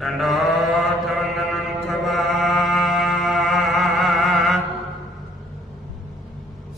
ਡੰਡੋਤ ਵੰਦਨੰ ਖਵਾ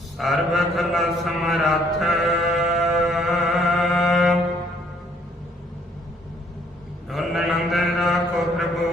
ਸਰਬ ਕਲ ਸਮਰੱਥ ਡੋਲਣ ਰਾਖੋ ਪ੍ਰਭੂ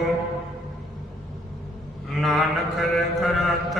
ਨਾਨਕ ਦੇ ਕਰਤ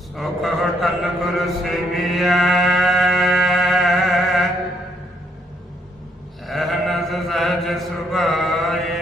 ਸੋ ਕਹ ਟਲ ਗੁਰ ਸੇਵੀਐ। ਸਹਿਜ ਸੁਭਾਏ।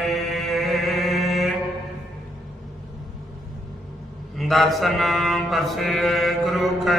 ਦਰਸ਼ਨ ਪਰਸੇ ਗੁਰੂ ਕੈ।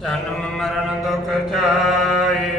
ਜਨਮ ਮਰਨ ਦੁਖ ਜਾਏ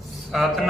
ਸਤਨਾਮ